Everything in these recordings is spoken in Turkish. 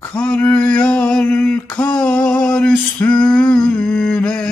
Kar yağar kar üstüne.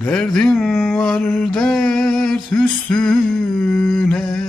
Derdim var dert üstüne.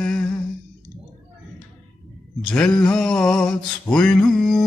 Cellat boynumu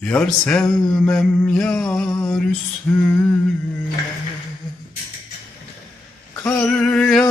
Yar sevmem yar üstüne. Kar yar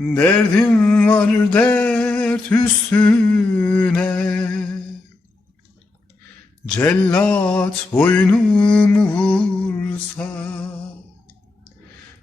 Derdim var dert üstüne. Cellat boynumu vursa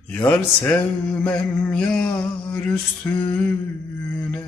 Yar sevmem yar üstüne.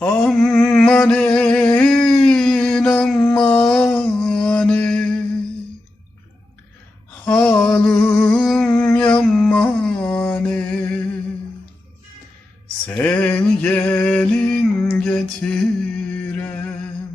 Amanin getirem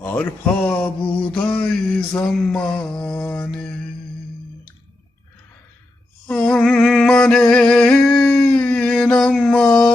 Arpa buğday zamanı Amanin amanin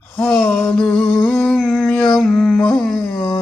Halım yamani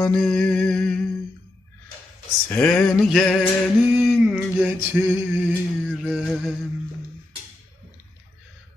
Sen gelin getirem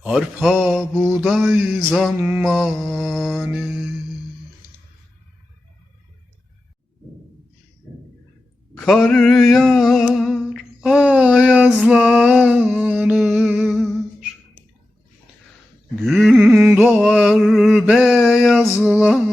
Arpa buğday zamanı. Kar yağar ayazlanır. Gün doğar beyazlanır.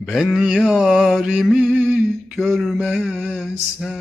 Ben yarimi görmesem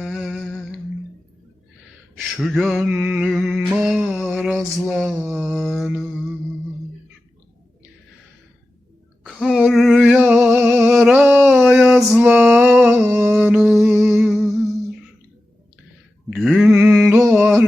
Şu gönlüm marazlanır. Kar yağar ayazlanır Gün doğar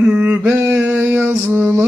beyazlanır.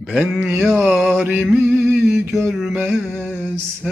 Ben yarimi görmezsem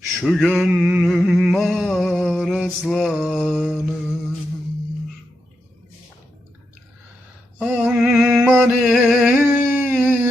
Şu gönlüm marazlanır Amanin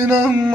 amanin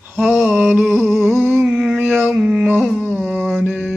Halım yamane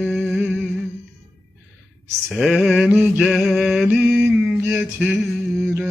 Seni gelin getirem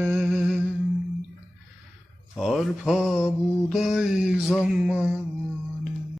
Arpa buğday zamanı